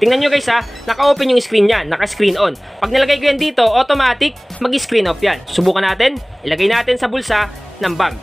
Tingnan nyo guys ha, naka-open yung screen niyan, naka-screen on. Pag nilagay ko yan dito, automatic, mag-screen off yan. Subukan natin, ilagay natin sa bulsa ng bag.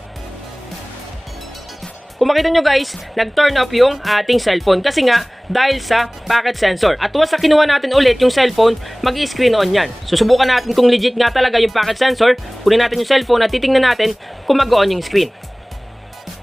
Kung makita nyo guys, nag-turn off yung ating cellphone kasi nga dahil sa packet sensor. At once na kinuha natin ulit yung cellphone, mag-screen on yan. Susubukan natin kung legit nga talaga yung packet sensor. Kunin natin yung cellphone at titingnan natin kung mag-on yung screen.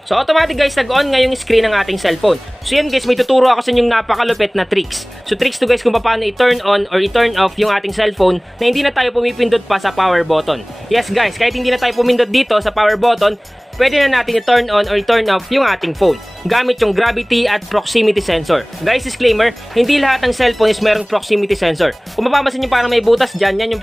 So automatic guys, nag-on nga yung screen ng ating cellphone. So yan guys, may tuturo ako sa inyong napakalupit na tricks. So tricks to guys kung paano i-turn on or i-turn off yung ating cellphone na hindi na tayo pumipindot pa sa power button. Yes guys, kahit hindi na tayo pumindot dito sa power button, pwede na natin i-turn on or i-turn off yung ating phone gamit yung gravity at proximity sensor. Guys, disclaimer, hindi lahat ng cellphone is mayroong proximity sensor. Kung mapapansin nyo parang may butas dyan, yan yung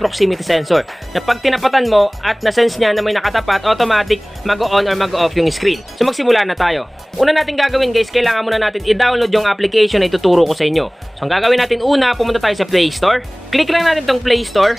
proximity sensor. Na pag tinapatan mo at na-sense niya na may nakatapat, automatic mag-on or mag-off yung screen. So magsimula na tayo. Una natin gagawin guys, kailangan muna natin i-download yung application na ituturo ko sa inyo. So ang gagawin natin una, pumunta tayo sa Play Store. Click lang natin tong Play Store.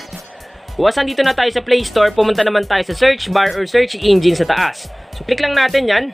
Once dito na tayo sa Play Store, pumunta naman tayo sa search bar or search engine sa taas. So click lang natin yan.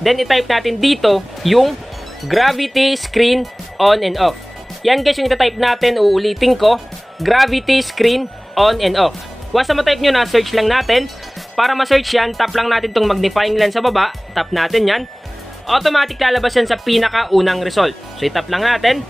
Then i-type natin dito yung gravity screen on and off. Yan guys yung ita-type natin, uulitin ko. Gravity screen on and off. Once na ma-type nyo na, search lang natin. Para ma-search yan, tap lang natin tong magnifying lens sa baba. Tap natin yan. Automatic lalabas yan sa pinaka-unang result. So i-tap lang natin.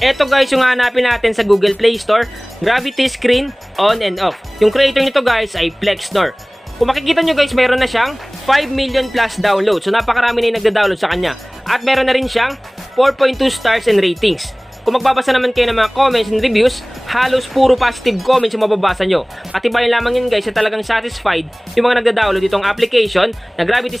Ito guys yung hanapin natin sa Google Play Store, Gravity Screen On and Off. Yung creator nito guys ay Plexnor. Kung makikita nyo guys, mayroon na siyang 5 million plus download. So napakarami na yung nagda-download sa kanya. At meron na rin siyang 4.2 stars and ratings. Kung magbabasa naman kayo ng mga comments and reviews, halos puro positive comments yung mababasa nyo. At iba yung lamang yun guys na talagang satisfied yung mga nagda-download itong application na Gravity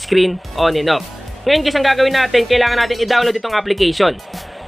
Screen On and Off. Ngayon guys, ang gagawin natin, kailangan natin i-download itong application.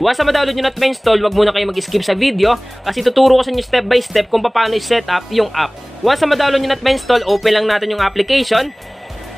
Once na ma-download nyo na at ma-install, wag muna kayo mag-skip sa video kasi tuturo ko sa inyo step by step kung paano i-set up yung app. Once na ma-download nyo na at ma-install, open lang natin yung application.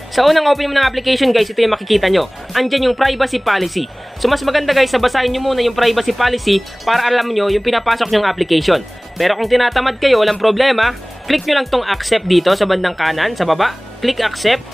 Sa unang open mo ng application guys, ito yung makikita nyo. Andyan yung privacy policy. So mas maganda guys, sabasahin nyo muna yung privacy policy para alam nyo yung pinapasok nyong application. Pero kung tinatamad kayo, walang problema, click nyo lang tong accept dito sa bandang kanan, sa baba. Click accept.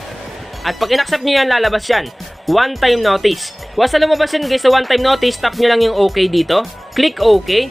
At pag in-accept nyo yan, lalabas yan. One time notice. Once na lumabas yan guys sa one time notice, tap nyo lang yung OK dito. Click OK.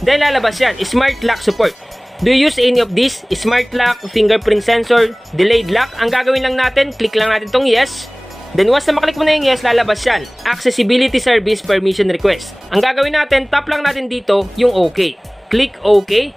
Then lalabas yan, Smart Lock Support. Do you use any of this? Smart lock, fingerprint sensor, delayed lock. Ang gagawin lang natin, click lang natin tong yes. Then once na maklik mo na yung yes, lalabas yan. Accessibility Service Permission Request. Ang gagawin natin, tap lang natin dito yung OK. Click OK.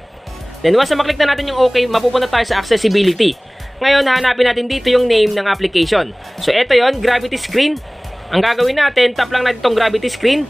Then once na maklik na natin yung OK, mapupunta tayo sa accessibility. Ngayon, hahanapin natin dito yung name ng application. So, ito yon Gravity Screen. Ang gagawin natin, tap lang natin itong Gravity Screen.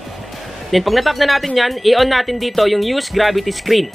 Then, pag natap na natin yan, i-on natin dito yung Use Gravity Screen.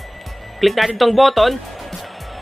Click natin itong button.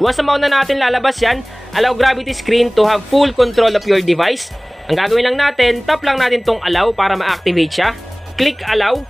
Once na mauna natin lalabas yan, allow Gravity Screen to have full control of your device. Ang gagawin lang natin, tap lang natin itong allow para ma-activate siya. Click allow.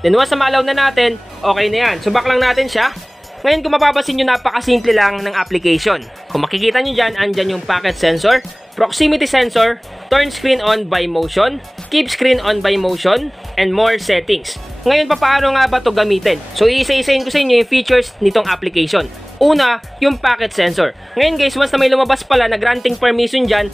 Then once na ma-allow na natin, okay na yan. So, back lang natin siya. Ngayon kung mapapansin nyo, napakasimple lang ng application. Kung makikita nyo dyan, andyan yung packet sensor, proximity sensor, turn screen on by motion, keep screen on by motion, and more settings. Ngayon, paano nga ba to gamitin? So, iisa-isahin ko sa inyo yung features nitong application. Una, yung packet sensor. Ngayon guys, once na may lumabas pala na granting permission dyan,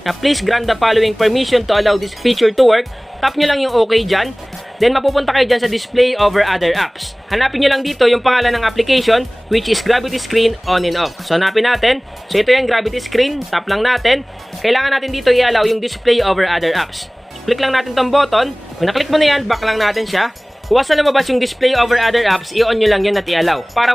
na please grant the following permission to allow this feature to work, tap nyo lang yung okay dyan. Then mapupunta kayo dyan sa display over other apps. Hanapin nyo lang dito yung pangalan ng application which is Gravity Screen on and off. So hanapin natin. So ito yung Gravity Screen. Tap lang natin. Kailangan natin dito i-allow yung display over other apps. Click lang natin tong button. Kung naklik mo na yan, back lang natin siya. Once na lumabas yung display over other apps, i-on nyo lang yun at i-allow. Para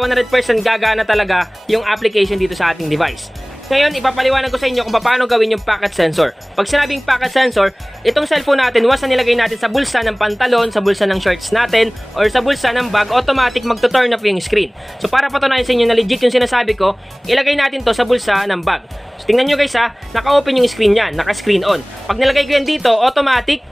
100% gagana talaga yung application dito sa ating device. Ngayon, ipapaliwanag ko sa inyo kung paano gawin yung packet sensor. Pag sinabing packet sensor, itong cellphone natin, once na nilagay natin sa bulsa ng pantalon, sa bulsa ng shorts natin, or sa bulsa ng bag, automatic magto-turn off yung screen. So para patunayan sa inyo na legit yung sinasabi ko, ilagay natin to sa bulsa ng bag. So tingnan nyo guys ha, naka-open yung screen yan, naka-screen on. Pag nilagay ko yan dito, automatic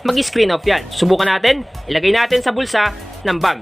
mag-screen off yan. Subukan natin, ilagay natin sa bulsa ng bag.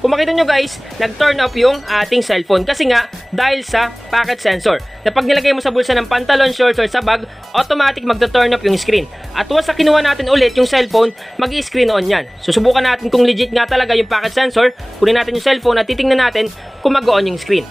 Kung makita nyo guys, nag-turn off yung ating cellphone kasi nga dahil sa packet sensor. Na pag nilagay mo sa bulsa ng pantalon, shorts or sa bag, automatic magto-turn off yung screen. At once na kinuha natin ulit yung cellphone, mag-screen on yan. Susubukan natin kung legit nga talaga yung packet sensor, kunin natin yung cellphone at titingnan natin kung mag-on yung screen.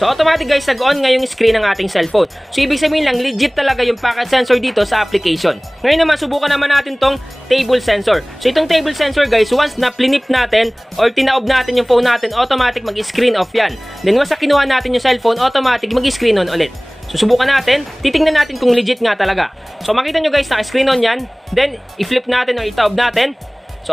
So automatic guys, nag-on nga yung screen ng ating cellphone. So ibig sabihin lang, legit talaga yung packet sensor dito sa application. Ngayon naman, subukan naman natin tong table sensor. So itong table sensor guys, once na plinip natin or tinaob natin yung phone natin, automatic mag-screen off yan. Then once na kinuha natin yung cellphone, automatic mag-screen on ulit. Susubukan natin, titingnan natin kung legit nga talaga. So makita nyo guys, naka-screen on yan. Then, i-flip natin o itaob natin. So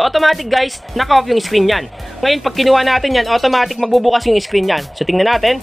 automatic guys, naka-off yung screen yan. Ngayon, pag kinuha natin yan, automatic magbubukas yung screen yan. So tingnan natin.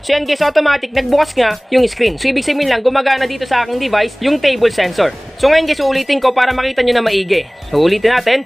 So yan guys, automatic, nagbukas nga yung screen. So ibig sabihin lang, gumagana dito sa aking device yung table sensor. So ngayon guys, uulitin ko para makita nyo na maigi. So ulitin natin.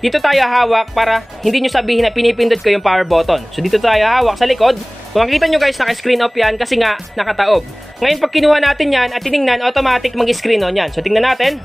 Dito tayo hawak para hindi nyo sabihin na pinipindot ko yung power button. So dito tayo hawak sa likod. Kung makita nyo guys, naka-screen off yan kasi nga nakataob. Ngayon pag kinuha natin yan at tiningnan, automatic mag-screen on yan. So tingnan natin.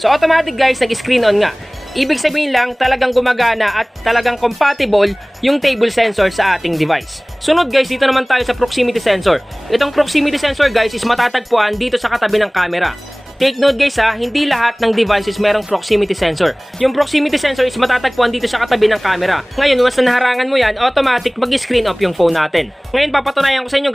So automatic guys, nag-screen on nga. Ibig sabihin lang talagang gumagana at talagang compatible yung table sensor sa ating device. Sunod guys, dito naman tayo sa proximity sensor. Itong proximity sensor guys is matatagpuan dito sa katabi ng camera. Take note guys ha, hindi lahat ng devices merong proximity sensor. Yung proximity sensor is matatagpuan dito sa katabi ng camera. Ngayon, once na naharangan mo yan, automatic mag-screen off yung phone natin. Ngayon, papatunayan ko sa inyo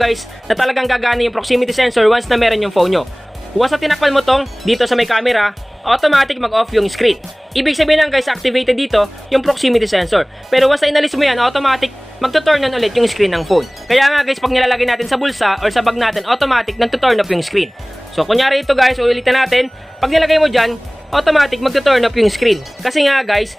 guys na talagang gagana yung proximity sensor once na meron yung phone nyo. Once na tinakpan mo tong dito sa may camera, automatic mag-off yung screen. Ibig sabihin lang guys, activated dito yung proximity sensor. Pero once na inalis mo yan, automatic magto-turn on ulit yung screen ng phone. Kaya nga guys, pag nilalagay natin sa bulsa or sa bag natin, automatic nagto-turn off yung screen. So kunyari ito guys, ulitin natin, pag nilagay mo dyan, automatic magto-turn off yung screen. Kasi nga guys,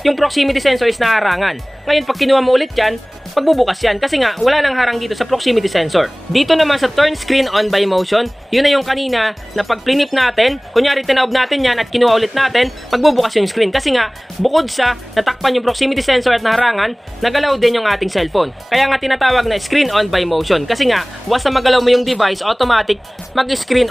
yung proximity sensor is naharangan. Ngayon, pag kinuha mo ulit yan, magbubukas yan kasi nga wala nang harang dito sa proximity sensor. Dito naman sa turn screen on by motion, yun na yung kanina na pag plinip natin, kunyari tinaob natin yan at kinuha ulit natin, magbubukas yung screen kasi nga bukod sa natakpan yung proximity sensor at naharangan, nagalaw din yung ating cellphone. Kaya nga tinatawag na screen on by motion kasi nga na magalaw mo yung device, automatic mag-screen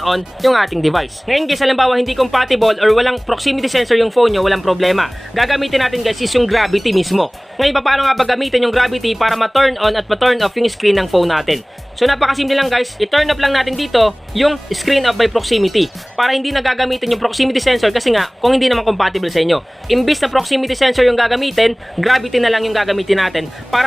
on yung ating device. Ngayon guys, halimbawa hindi compatible or walang proximity sensor yung phone nyo, walang problema. Gagamitin natin guys is yung gravity mismo. Ngayon, paano nga ba gamitin yung gravity para ma-turn on at ma-turn off yung screen ng phone natin? So napakasimple lang guys, i-turn off lang natin dito yung screen off by proximity para hindi na gagamitin yung proximity sensor kasi nga kung hindi naman compatible sa inyo. Imbis na proximity sensor yung gagamitin, gravity na lang yung gagamitin natin para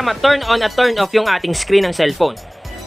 ma-turn on at turn off yung ating screen ng cellphone.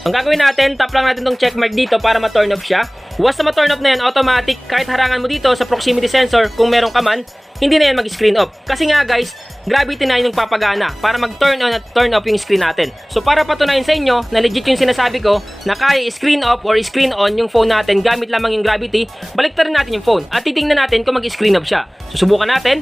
So ang gagawin natin, tap lang natin tong checkmark dito para ma-turn off siya. Once na ma-turn off na yan, automatic, kahit harangan mo dito sa proximity sensor, kung meron ka man, hindi na yan mag-screen off. Kasi nga guys, gravity na yung papagana para mag-turn on at turn off yung screen natin. So para patunayan sa inyo na legit yung sinasabi ko na kaya screen off or screen on yung phone natin gamit lamang yung gravity, baliktarin natin yung phone at titingnan natin kung mag-screen off siya. Susubukan natin.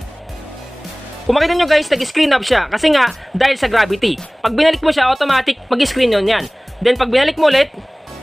Kung makita nyo guys, nag-screen off siya kasi nga dahil sa gravity. Pag binalik mo siya, automatic mag-screen on yan. Then pag binalik mo ulit,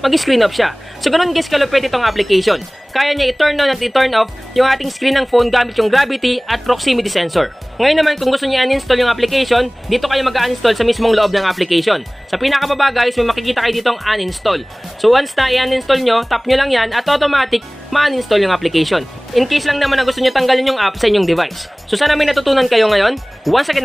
mag-screen off siya. So ganun guys kalupit itong application. Kaya niya i-turn on at i-turn off yung ating screen ng phone gamit yung gravity at proximity sensor. Ngayon naman kung gusto niyo uninstall yung application, dito kayo mag-uninstall sa mismong loob ng application. Sa pinakababa guys, may makikita kayo ditong uninstall. So once na i-uninstall nyo, tap nyo lang yan at automatic ma-uninstall yung application. In case lang naman na gusto nyo tanggalin yung app sa inyong device. So sana may natutunan kayo ngayon. Once again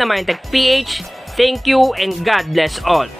naman, Tech PH, thank you and God bless all.